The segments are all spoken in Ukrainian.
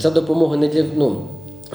Ця допомога не для ну,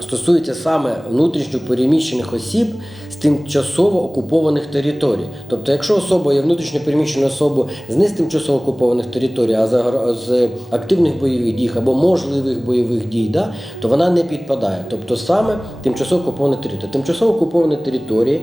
стосується саме внутрішньо переміщених осіб з тимчасово окупованих територій. Тобто, якщо особа є внутрішньо переміщена особа з не з тимчасово окупованих територій, а з, активних бойових дій або можливих бойових дій, да, то вона не підпадає. Тобто саме тимчасово окуповані території. Тимчасово окуповані території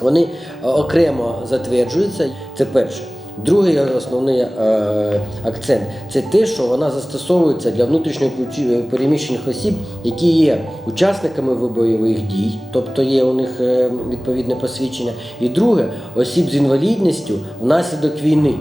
вони е, окремо затверджуються. Це перше. Другий основний е, акцент це те, що вона застосовується для внутрішньо переміщених осіб, які є учасниками бойових дій, тобто є у них е, відповідне посвідчення. І друге осіб з інвалідністю внаслідок війни.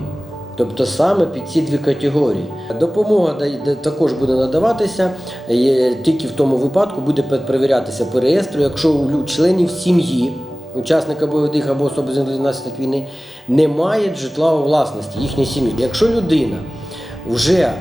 Тобто саме під ці дві категорії. Допомога також буде надаватися, е, тільки в тому випадку буде перевірятися по реєстру, якщо у членів сім'ї, учасника бойових або особи з внаслідок війни, немає житла у власності їхньої сім'ї. Якщо людина вже е,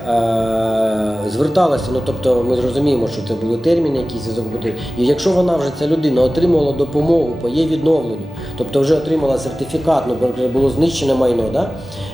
зверталася, ну тобто ми зрозуміємо, що це були терміни, якісь закупити. І якщо вона вже ця людина отримала допомогу по її відновленню, тобто вже отримала сертифікат, ну було знищене майно, да?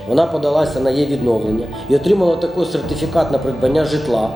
вона подалася на її відновлення і отримала такий сертифікат на придбання житла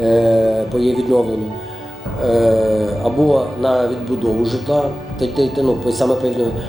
е, по її відновленню. Е, Або на відбудову житла, ну, саме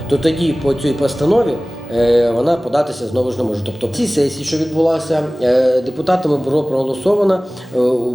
то тоді по цій постанові е, вона податися знову ж не може. Тобто в цій сесії, що відбулася, е, депутатами було проголосовано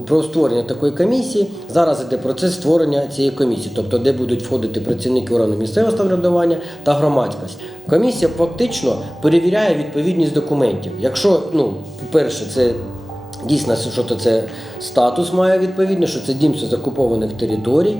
про створення такої комісії. Зараз іде процес створення цієї комісії, тобто де будуть входити працівники органу місцевого самоврядування та громадськість. Комісія фактично перевіряє відповідність документів. Якщо, ну, по-перше, це Дійсно, що то це статус має відповідно, що це дім з окупованих територій.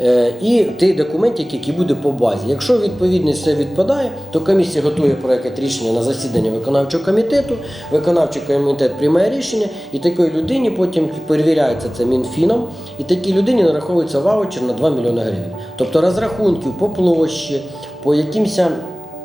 Е, І ті документи, які буде по базі. Якщо відповідність все відпадає, то комісія готує проект рішення на засідання виконавчого комітету. Виконавчий комітет приймає рішення, і такій людині потім перевіряється це Мінфіном, і такій людині нараховується ваучер на 2 мільйони гривень. Тобто розрахунків по площі, по якимось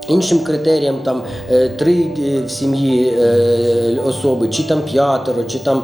іншим критеріям, там е, три е, в сім'ї е, особи, чи там п'ятеро, чи там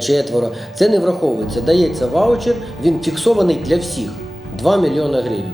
четверо. Це не враховується. Дається ваучер, він фіксований для всіх 2 мільйони гривень.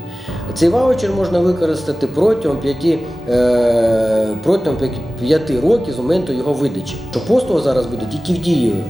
Цей ваучер можна використати протягом 5, е, протягом 5 років з моменту його видачі. Що послуга зараз буде тільки в дії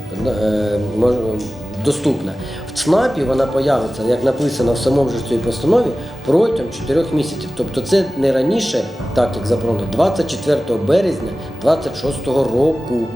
доступна. В ЦНАПі вона появиться, як написано в самому ж цій постанові, протягом 4 місяців. Тобто це не раніше, так як заборонено, 24 березня 26 року.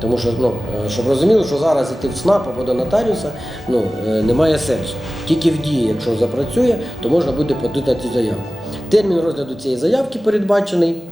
Тому що, ну, е, щоб розуміли, що зараз іти в ЦНАП або до нотаріуса ну, е, немає сенсу. Тільки в дії, якщо запрацює, то можна буде подати заявку. Термін розгляду цієї заявки передбачений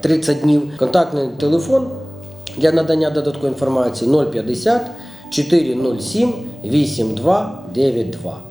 30 днів. Контактний телефон для надання додаткової інформації 050 407 8292.